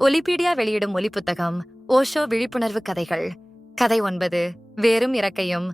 ஒலிபீடியா வெளியிடும் ஒலி புத்தகம் ஓஷோ விழிப்புணர்வு கதைகள். கதை ஒன்பது வேறும் இறக்கையும்.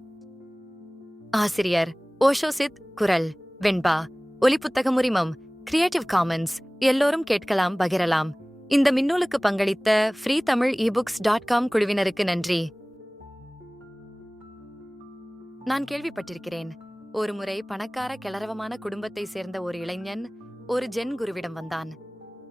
ஆசிரியர் ஓஷோ சித் குரல் வெண்பா. ஒலி புத்தகம் உரிமம் கிரியேட்டிவ் காமன்ஸ் எல்லோரும் கேட்கலாம் பகிரலாம். இந்த மின்னூலுக்கு பங்களித்த free Tamil ebooks dot com குழுவினருக்கு நன்றி. நான் கேள்விப்பட்டிருக்கிறேன். ஒருமுறை பணக்கார கிளரவமான குடும்பத்தை சேர்ந்த ஒரு இளைஞன் ஒரு ஜென் குருவிடம் வந்தான்.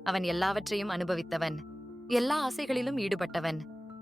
அவன் எல்லாவற்றையும் அனுபவித்தவன். எல்லா ஆசைகளிலும் ஈடுபட்டவன்.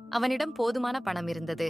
அவனிடம் போதுமான பணம் இருந்தது.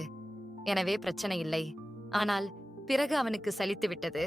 எனவே பிரச்சனை இல்லை. ஆனால் பிறகு அவனுக்கு சலித்துவிட்டது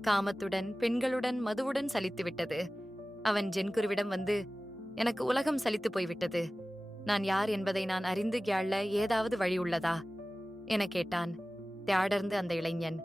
காமத்துடன் பெண்களுடன் மதுவுடன் சலித்துவிட்டது அவன் ஜென்குருவிடம் வந்து எனக்கு உலகம் சலித்து போய்விட்டது நான் யார் என்பதை நான் அறிந்து கேள ஏதாவது வழி உள்ளதா? என கேட்டான். தியாடர்ந்து அந்த இளைஞன்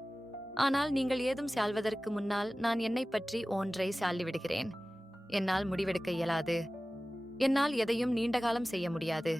ஆனால் நீங்கள் ஏதும் சால்வதற்கு முன்னால் நான் என்னை பற்றி ஒன்றை சால்லி விடுகிறேன் என்னால் முடிவெடுக்க இயலாது. என்னால் எதையும் நீண்டகாலம் செய்ய முடியாது.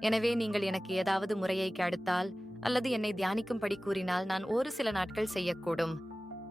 எனவே நீங்கள் எனக்கு ஏதாவது முறையை கெடுத்தால் அல்லது என்னை தியானிக்கும்படி கூறினால் நான் ஒரு சில நாட்கள் செய்யக்கூடும்.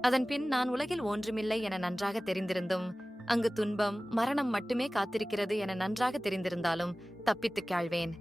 அதன்பின் நான் உலகில் ஒன்றுமில்லை என நன்றாக தெரிந்திருந்தும் அங்கு துன்பம் மரணம் மட்டுமே காத்திருக்கிறது என நன்றாக தெரிந்திருந்தாலும் தப்பித்துக் கேள்வேன்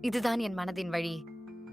இதுதான் என் மனதின் வழி.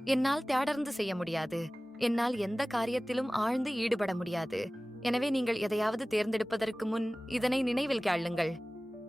என்னால் தேடர்ந்து செய்ய முடியாது. என்னால் எந்த காரியத்திலும் ஆழ்ந்து ஈடுபட முடியாது. எனவே நீங்கள் எதையாவது தேர்ந்தெடுப்பதற்கு முன் இதனை நினைவில் கேளுங்கள்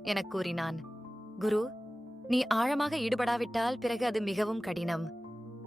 எனக் கூறினான். குரு நீ ஆழமாக ஈடுபடாவிட்டால் பிறகு அது மிகவும் கடினம்.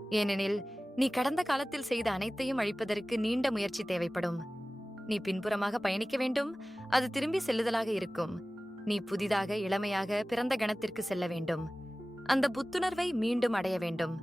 ஏனெனில் நீ கடந்த காலத்தில் செய்த அனைத்தையும் அழிப்பதற்கு நீண்ட முயற்சி தேவைப்படும். நீ பின்புறமாக பயணிக்க வேண்டும் அது திரும்பி செல்லுதலாக இருக்கும். நீ புதிதாக இளமையாக பிறந்த கணத்திற்கு செல்ல வேண்டும். அந்த புத்துணர்வை மீண்டும் அடைய வேண்டும்.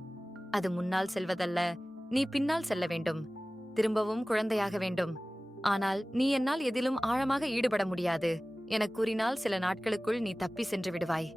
அது முன்னால் செல்வதல்ல நீ பின்னால் செல்ல வேண்டும். திரும்பவும் குழந்தையாக வேண்டும். ஆனால் நீ என்னால் எதிலும் ஆழமாக ஈடுபட முடியாது. எனக் கூறினால் சில நாட்களுக்குள் நீ தப்பி சென்று விடுவாய்.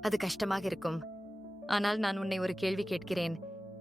அது கஷ்டமாக இருக்கும். ஆனால் நான் உன்னை ஒரு கேள்வி கேட்கிறேன்.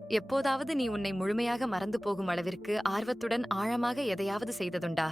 எப்போதாவது நீ உன்னை முழுமையாக மறந்து போகும் அளவிற்கு ஆர்வத்துடன் ஆழமாக எதையாவது செய்ததுண்டா?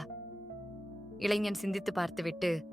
இளைஞன் சிந்தித்து பார்த்துவிட்டு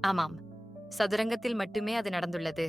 ஆமாம். சதுரங்கத்தில் மட்டுமே அது நடந்துள்ளது.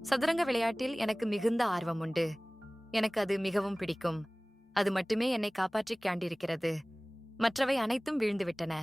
சதுரங்க விளையாட்டில் எனக்கு மிகுந்த ஆர்வம் உண்டு எனக்கு அது மிகவும் பிடிக்கும். அது மட்டுமே என்னை காப்பாற்றிக் காண்டிருக்கிறது மற்றவை அனைத்தும் வீழ்ந்துவிட்டன.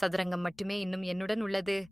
சதுரங்கம் மட்டுமே இன்னும் என்னுடன் உள்ளது.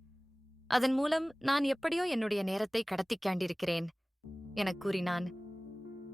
அதன் மூலம் நான் எப்படியோ என்னுடைய நேரத்தை கடத்திக் காண்டிருக்கிறேன் எனக் கூறினான்.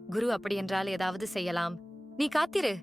குரு அப்படியென்றால் ஏதாவது செய்யலாம். நீ காத்திரு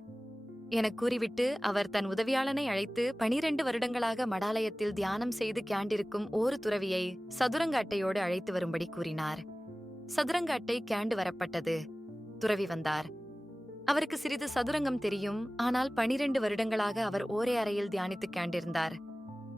எனக் கூறிவிட்டு அவர் தன் உதவியாளனை அழைத்து பனிரெண்டு வருடங்களாக மடாலயத்தில் தியானம் செய்து கேண்டிருக்கும் ஒரு துறவியை சதுரங்க அட்டையோடு அழைத்து வரும்படி கூறினார். சதுரங்க அட்டை கேண்டு வரப்பட்டது. துறவி வந்தார். அவருக்கு சிறிது சதுரங்கம் தெரியும். ஆனால் பனிரெண்டு வருடங்களாக அவர் ஓரே அறையில் தியானித்து கேண்டிருந்தார்.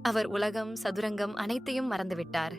அவர் உலகம் சதுரங்கம் அனைத்தையும் மறந்துவிட்டார்.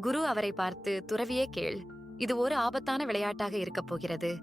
குரு அவரை பார்த்து துறவியே கேள் இது ஒரு ஆபத்தான விளையாட்டாக இருக்கப் போகிறது.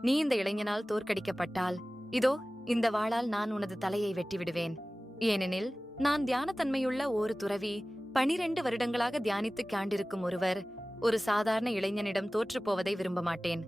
நீ இந்த இளைஞனால் தோற்கடிக்கப்பட்டால் இதோ இந்த வாளால் நான் உனது தலையை வெட்டிவிடுவேன். ஏனெனில் நான் தியானத்தன்மையுள்ள ஒரு துறவி பனிரெண்டு வருடங்களாக தியானித்து காண்டிருக்கும் ஒருவர் ஒரு சாதாரண இளைஞனிடம் தோற்றுப் போவதை விரும்ப மாட்டேன்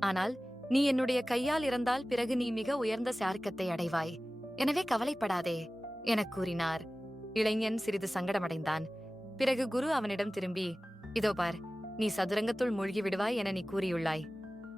ஆனால் நீ என்னுடைய கையால் இறந்தால் பிறகு நீ மிக உயர்ந்த சார்க்கத்தை அடைவாய். எனவே கவலைப்படாதே எனக் கூறினார். இளைஞன் சிறிது சங்கடமடைந்தான். பிறகு குரு அவனிடம் திரும்பி இதோ பார் நீ சதுரங்கத்துள் மூழ்கி விடுவாய் என நீ கூறியுள்ளாய்.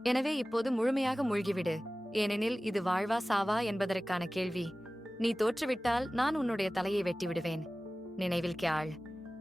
எனவே இப்போது முழுமையாக மூழ்கிவிடு. ஏனெனில் இது வாழ்வா சாவா என்பதற்கான கேள்வி. நீ தோற்றுவிட்டால் நான் உன்னுடைய தலையை வெட்டி விடுவேன் நினைவில் கேள்.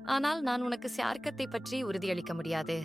ஆனால் நான் உனக்கு சார்க்கத்தை பற்றி உறுதியளிக்க முடியாது.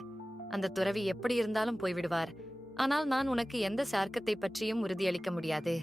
அந்த துறவி எப்படி இருந்தாலும் போய்விடுவார். ஆனால் நான் உனக்கு எந்த சார்க்கத்தை பற்றியும் உறுதியளிக்க முடியாது.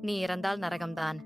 நீ இறந்தால் நரகம்தான்.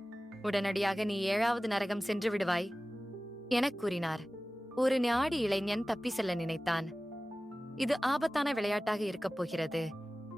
உடனடியாக நீ ஏழாவது நரகம் சென்று விடுவாய். எனக் கூறினார். ஒரு ஞாடி இளைஞன் தப்பி செல்ல நினைத்தான். இது ஆபத்தான விளையாட்டாக இருக்கப் போகிறது.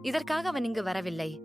இதற்காக அவன் இங்கு வரவில்லை.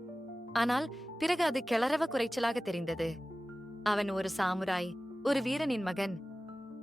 ஆனால் பிறகு அது கிளறவ குறைச்சலாக தெரிந்தது. அவன் ஒரு சாமுராய் ஒரு வீரனின் மகன்.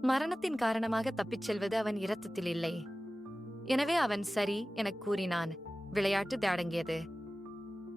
மரணத்தின் காரணமாக தப்பிச் செல்வது அவன் இரத்தத்தில் இல்லை. எனவே அவன் சரி எனக் கூறினான். விளையாட்டு தடங்கியது.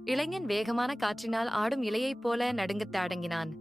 இளைஞன் வேகமான காற்றினால் ஆடும் இலையைப் போல நடுங்கத் தடங்கினான்.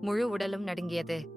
முழு உடலும் நடுங்கியது.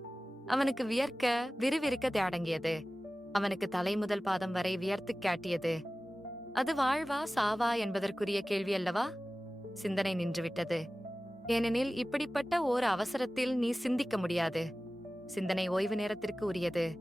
அவனுக்கு வியர்க்க விறுவிறுக்க தடங்கியது. அவனுக்கு தலை முதல் பாதம் வரை வியர்த்து காட்டியது. அது வாழ்வா சாவா? என்பதற்குரிய கேள்வி அல்லவா? சிந்தனை நின்றுவிட்டது. ஏனெனில் இப்படிப்பட்ட ஓர் அவசரத்தில் நீ சிந்திக்க முடியாது. சிந்தனை ஓய்வு நேரத்திற்கு உரியது.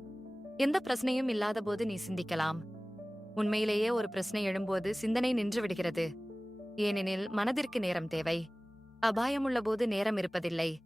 எந்த பிரச்சனையும் இல்லாதபோது நீ சிந்திக்கலாம். உண்மையிலேயே ஒரு பிரச்சனை எழும்போது சிந்தனை நின்று விடுகிறது. ஏனெனில் மனதிற்கு நேரம் தேவை. அபாயமுள்ள போது நேரம் இருப்பதில்லை.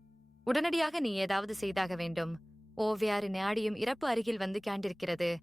உடனடியாக நீ ஏதாவது செய்தாக வேண்டும். ஓவியாறு நாடியும் இறப்பு அருகில் வந்து கேண்டிருக்கிறது.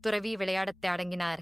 துறவி விளையாடத் அடங்கினார்.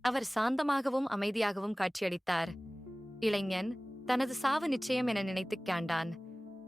அவர் சாந்தமாகவும் அமைதியாகவும் காட்சியளித்தார். இளைஞன் தனது சாவு நிச்சயம் என நினைத்துக் கேண்டான்.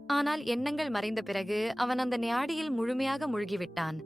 ஆனால் எண்ணங்கள் மறைந்த பிறகு அவன் அந்த நியாடியில் முழுமையாக மூழ்கிவிட்டான்.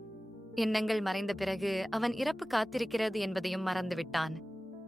எண்ணங்கள் மறைந்த பிறகு அவன் இறப்பு காத்திருக்கிறது என்பதையும் மறந்துவிட்டான்.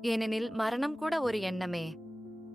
ஏனெனில் மரணம் கூட ஒரு எண்ணமே.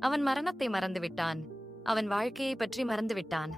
அவன் மரணத்தை மறந்துவிட்டான். அவன் வாழ்க்கையை பற்றி மறந்துவிட்டான்.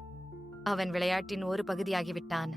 அவன் விளையாட்டின் ஒரு பகுதியாகிவிட்டான்.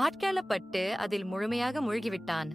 ஆட்கேளப்பட்டு அதில் முழுமையாக மூழ்கிவிட்டான்.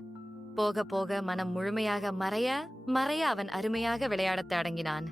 போக போக மனம் முழுமையாக மறைய மறைய அவன் அருமையாக விளையாடத் அடங்கினான்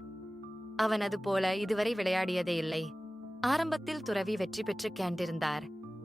அவன் அது போல இதுவரை விளையாடியதே இல்லை. ஆரம்பத்தில் துறவி வெற்றி பெற்று கேண்டிருந்தார்.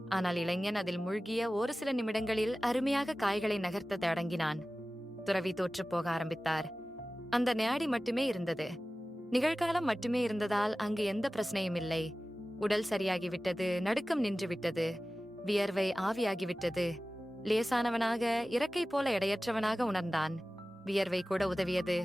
ஆனால் இளைஞன் அதில் மூழ்கிய ஒரு சில நிமிடங்களில் அருமையாக காய்களை நகர்த்த அடங்கினான் துறவி தோற்றுப் போக ஆரம்பித்தார். அந்த நியாடி மட்டுமே இருந்தது. நிகழ்காலம் மட்டுமே இருந்ததால் அங்கு எந்த பிரச்சனையும் இல்லை. உடல் சரியாகிவிட்டது நடுக்கம் நின்றுவிட்டது. வியர்வை ஆவியாகிவிட்டது. லேசானவனாக இறக்கை போல எடையற்றவனாக உணர்ந்தான். வியர்வை கூட உதவியது.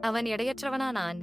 அவன் எடையற்றவனானான்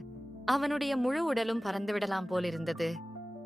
அவனுடைய முழு உடலும் பறந்துவிடலாம் போலிருந்தது.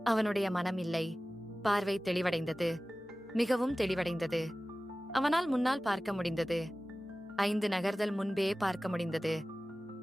அவனுடைய மனம் இல்லை. பார்வை தெளிவடைந்தது. மிகவும் தெளிவடைந்தது. அவனால் முன்னால் பார்க்க முடிந்தது. ஐந்து நகர்தல் முன்பே பார்க்க முடிந்தது.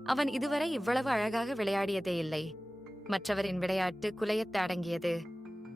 அவன் இதுவரை இவ்வளவு அழகாக விளையாடியதே இல்லை. மற்றவரின் விளையாட்டு குலையத் அடங்கியது.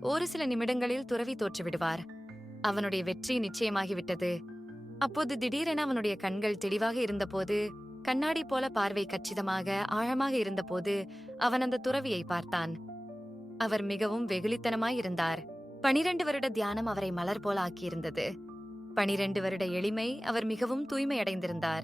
ஒரு சில நிமிடங்களில் துறவி தோற்றுவிடுவார். அவனுடைய வெற்றி நிச்சயமாகிவிட்டது. அப்போது திடீரென அவனுடைய கண்கள் தெளிவாக இருந்தபோது கண்ணாடி போல பார்வை கச்சிதமாக ஆழமாக இருந்தபோது அவன் அந்த துறவியை பார்த்தான். அவர் மிகவும் வெகுளித்தனமாய் இருந்தார். பனிரெண்டு வருட தியானம் அவரை மலர் போல ஆக்கியிருந்தது. பனிரெண்டு வருட எளிமை அவர் மிகவும் தூய்மையடைந்திருந்தார்.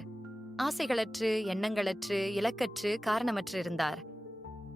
ஆசைகளற்று எண்ணங்களற்று இலக்கற்று காரணமற்று இருந்தார்.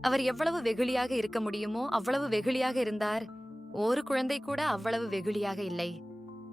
அவர் எவ்வளவு வெகுளியாக இருக்க முடியுமோ அவ்வளவு வெகுளியாக இருந்தார். ஒரு குழந்தை கூட அவ்வளவு வெகுளியாக இல்லை.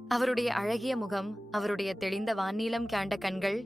அவருடைய அழகிய முகம் அவருடைய தெளிந்த வான்நீளம் கேண்ட கண்கள்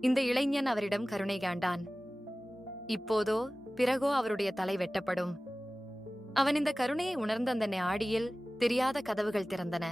இந்த இளைஞன் அவரிடம் கருணை காண்டான். இப்போதோ பிறகோ அவருடைய தலை வெட்டப்படும். அவன் இந்த கருணையை உணர்ந்த அந்த ஆடியில் தெரியாத கதவுகள் திறந்தன.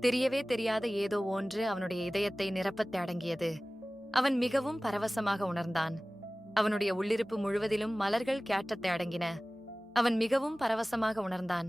தெரியவே தெரியாத ஏதோ ஒன்று அவனுடைய இதயத்தை நிரப்பத் அடங்கியது. அவன் மிகவும் பரவசமாக உணர்ந்தான். அவனுடைய உள்ளிருப்பு முழுவதிலும் மலர்கள் கேட்டத்தை அடங்கின. அவன் மிகவும் பரவசமாக உணர்ந்தான்.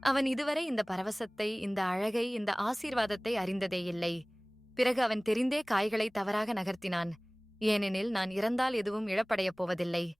அவன் இதுவரை இந்த பரவசத்தை இந்த அழகை இந்த ஆசீர்வாதத்தை அறிந்ததே இல்லை. பிறகு அவன் தெரிந்தே காய்களை தவறாக நகர்த்தினான். ஏனெனில் நான் இறந்தால் எதுவும் இழப்படையப் போவதில்லை.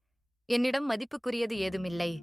என்னிடம் மதிப்புக்குரியது ஏதுமில்லை.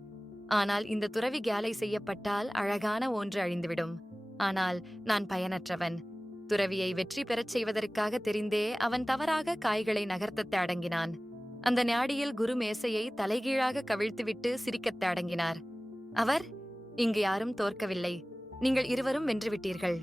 ஆனால் இந்த துறவி கேலை செய்யப்பட்டால் அழகான ஒன்று அழிந்துவிடும். ஆனால் நான் பயனற்றவன். துறவியை வெற்றி பெறச் செய்வதற்காக தெரிந்தே அவன் தவறாக காய்களை நகர்த்தத் அடங்கினான் அந்த ஞாடியில் குரு மேசையை தலைகீழாக கவிழ்த்துவிட்டு சிரிக்கத் அடங்கினார் அவர் இங்கு யாரும் தோற்கவில்லை. நீங்கள் இருவரும் வென்றுவிட்டீர்கள்.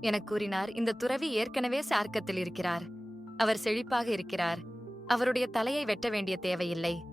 எனக் கூறினார் இந்த துறவி ஏற்கனவே சார்க்கத்தில் இருக்கிறார். அவர் செழிப்பாக இருக்கிறார். அவருடைய தலையை வெட்ட வேண்டிய தேவையில்லை.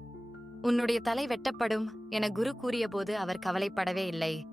உன்னுடைய தலை வெட்டப்படும் என குரு கூறியபோது அவர் கவலைப்படவே இல்லை.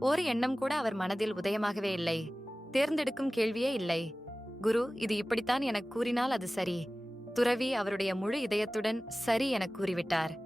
ஒரு எண்ணம் கூட அவர் மனதில் உதயமாகவே இல்லை. தேர்ந்தெடுக்கும் கேள்வியே இல்லை. குரு இது இப்படித்தான் எனக் கூறினால் அது சரி. துறவி அவருடைய முழு இதயத்துடன் சரி என கூறிவிட்டார்.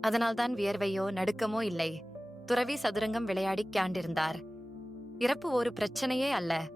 அதனால்தான் வியர்வையோ நடுக்கமோ இல்லை. துறவி சதுரங்கம் விளையாடி கேண்டிருந்தார். இறப்பு ஒரு பிரச்சனையே அல்ல.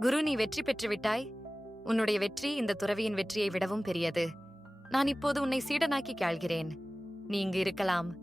குரு நீ வெற்றி பெற்றுவிட்டாய். உன்னுடைய வெற்றி இந்த துறவியின் வெற்றியை விடவும் பெரியது. நான் இப்போது உன்னை சீடனாக்கி கேள்கிறேன் நீ இங்கு இருக்கலாம்.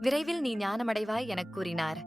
விரைவில் நீ ஞானமடைவாய் எனக் கூறினார்.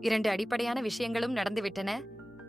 இரண்டு அடிப்படையான விஷயங்களும் நடந்துவிட்டன.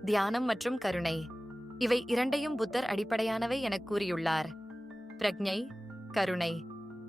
தியானம் மற்றும் கருணை. இவை இரண்டையும் புத்தர் அடிப்படையானவை எனக் கூறியுள்ளார். பிரக்ஞை கருணை.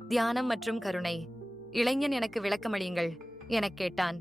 தியானம் மற்றும் கருணை. இளைஞன் எனக்கு விளக்கமளியுங்கள் எனக் கேட்டான்.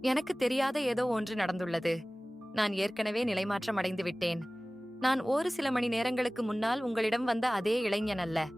எனக்கு தெரியாத ஏதோ ஒன்று நடந்துள்ளது. நான் ஏற்கனவே நிலைமாற்றம் அடைந்து விட்டேன் நான் ஒரு சில மணி நேரங்களுக்கு முன்னால் உங்களிடம் வந்த அதே இளைஞன் அல்ல.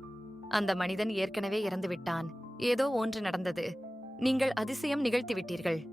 அந்த மனிதன் ஏற்கனவே இறந்து விட்டான் ஏதோ ஒன்று நடந்தது. நீங்கள் அதிசயம் நிகழ்த்திவிட்டீர்கள்.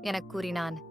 எனக் கூறினான்.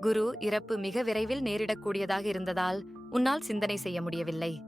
குரு இறப்பு மிக விரைவில் நேரிடக்கூடியதாக இருந்ததால் உன்னால் சிந்தனை செய்ய முடியவில்லை.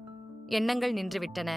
எண்ணங்கள் நின்றுவிட்டன.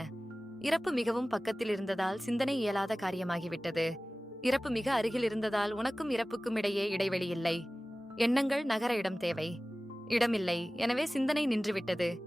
இறப்பு மிகவும் பக்கத்தில் இருந்ததால் சிந்தனை இயலாத காரியமாகிவிட்டது. இறப்பு மிக அருகில் இருந்ததால் உனக்கும் இறப்புக்கும் இடையே இடைவெளி இல்லை. எண்ணங்கள் நகர இடம் தேவை. இடமில்லை. எனவே சிந்தனை நின்றுவிட்டது.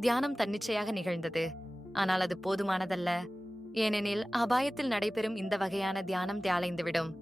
தியானம் தன்னிச்சையாக நிகழ்ந்தது. ஆனால் அது போதுமானதல்ல. ஏனெனில் அபாயத்தில் நடைபெறும் இந்த வகையான தியானம் தியாலைந்துவிடும்.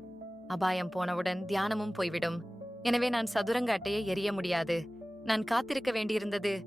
அபாயம் போனவுடன் தியானமும் போய்விடும். எனவே நான் சதுரங்க அட்டையை எரிய முடியாது. நான் காத்திருக்க வேண்டியிருந்தது.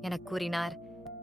எனக் கூறினார்.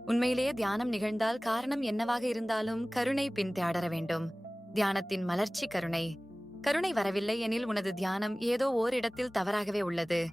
உண்மையிலேயே தியானம் நிகழ்ந்தால் காரணம் என்னவாக இருந்தாலும் கருணை பின் தேடர வேண்டும். தியானத்தின் மலர்ச்சி கருணை. கருணை வரவில்லை எனில் உனது தியானம் ஏதோ ஓரிடத்தில் தவறாகவே உள்ளது.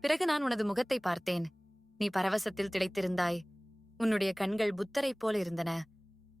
பிறகு நான் உனது முகத்தை பார்த்தேன். நீ பரவசத்தில் திளைத்திருந்தாய். உன்னுடைய கண்கள் புத்தரைப் போல இருந்தன.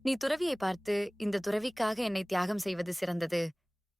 நீ துறவியை பார்த்து இந்த துறவிக்காக என்னை தியாகம் செய்வது சிறந்தது.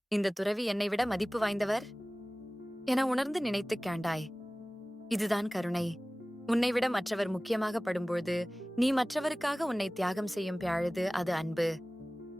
இந்த துறவி என்னை விட மதிப்பு வாய்ந்தவர்? என உணர்ந்து நினைத்து கேண்டாய். இதுதான் கருணை. உன்னை விட மற்றவர் முக்கியமாக படும்பொழுது நீ மற்றவருக்காக உன்னை தியாகம் செய்யும் பியாழுது அது அன்பு.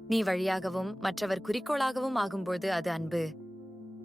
நீ வழியாகவும் மற்றவர் குறிக்கோளாகவும் ஆகும்போது அது அன்பு.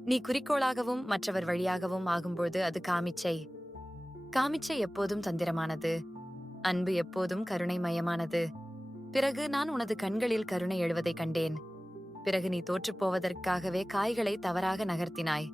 நீ குறிக்கோளாகவும் மற்றவர் வழியாகவும் ஆகும்போது அது காமிச்சை. காமிச்சை எப்போதும் தந்திரமானது. அன்பு எப்போதும் கருணை மயமானது பிறகு நான் உனது கண்களில் கருணை எழுவதைக் கண்டேன். பிறகு நீ தோற்றுப் போவதற்காகவே காய்களை தவறாக நகர்த்தினாய்.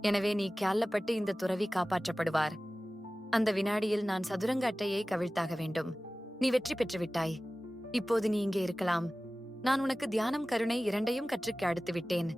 எனவே நீ கேள்ளப்பட்டு இந்த துறவி காப்பாற்றப்படுவார். அந்த வினாடியில் நான் சதுரங்க அட்டையை கவிழ்த்தாக வேண்டும். நீ வெற்றி பெற்றுவிட்டாய். இப்போது நீ இங்கே இருக்கலாம். நான் உனக்கு தியானம் கருணை இரண்டையும் கற்றுக்கு அடுத்து விட்டேன்.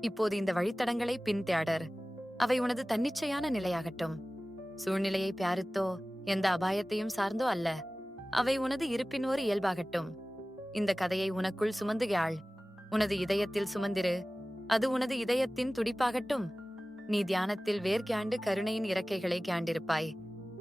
இப்போது இந்த வழித்தடங்களை பின்தேடர் அவை உனது தன்னிச்சையான நிலையாகட்டும். சூழ்நிலையை பியாரித்தோ எந்த அபாயத்தையும் சார்ந்தோ அல்ல. அவை உனது இருப்பின் ஒரு இயல்பாகட்டும். இந்த கதையை உனக்குள் சுமந்துகிறாள் உனது இதயத்தில் சுமந்திரு. அது உனது இதயத்தின் துடிப்பாகட்டும். நீ தியானத்தில் வேர்கேண்டு கருணையின் இறக்கைகளை கேண்டிருப்பாய்.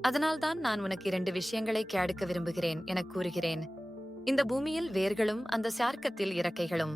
அதனால்தான் நான் உனக்கு இரண்டு விஷயங்களை கேடுக்க விரும்புகிறேன் எனக் கூறுகிறேன். இந்த பூமியில் வேர்களும் அந்த சார்க்கத்தில் இறக்கைகளும்.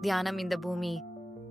தியானம் இந்த பூமி.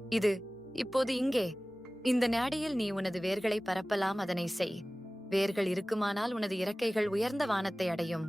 இது இப்போது இங்கே. இந்த நாடியில் நீ உனது வேர்களை பரப்பலாம் அதனை செய். வேர்கள் இருக்குமானால் உனது இறக்கைகள் உயர்ந்த வானத்தை அடையும்.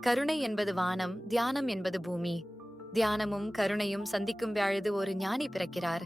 கருணை என்பது வானம் தியானம் என்பது பூமி. தியானமும் கருணையும் சந்திக்கும் வியாழது ஒரு ஞானி பிறக்கிறார்.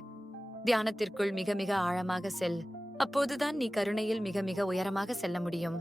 தியானத்திற்குள் மிக மிக ஆழமாக செல். அப்போதுதான் நீ கருணையில் மிக மிக உயரமாக செல்ல முடியும்.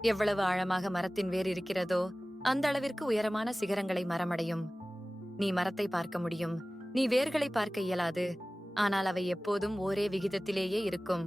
எவ்வளவு ஆழமாக மரத்தின் வேர் இருக்கிறதோ அந்த அளவிற்கு உயரமான சிகரங்களை மரமடையும். நீ மரத்தை பார்க்க முடியும். நீ வேர்களை பார்க்க இயலாது. ஆனால் அவை எப்போதும் ஒரே விகிதத்திலேயே இருக்கும்.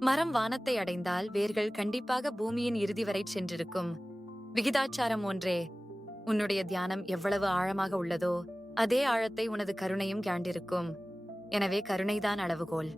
மரம் வானத்தை அடைந்தால் வேர்கள் கண்டிப்பாக பூமியின் இறுதி வரை சென்றிருக்கும். விகிதாச்சாரம் ஒன்றே. உன்னுடைய தியானம் எவ்வளவு ஆழமாக உள்ளதோ அதே ஆழத்தை உனது கருணையும் கேண்டிருக்கும். எனவே கருணைதான் அளவுகோல்.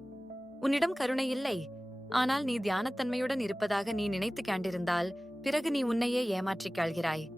உன்னிடம் கருணை இல்லை. ஆனால் நீ தியானத்தன்மையுடன் இருப்பதாக நீ நினைத்து காண்டிருந்தால் பிறகு நீ உன்னையே ஏமாற்றிக் காள்கிறாய்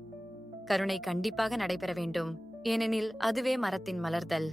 கருணை கண்டிப்பாக நடைபெற வேண்டும். ஏனெனில் அதுவே மரத்தின் மலர்தல்.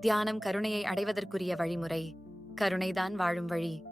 தியானம் கருணையை அடைவதற்குரிய வழிமுறை. கருணைதான் வாழும் வழி.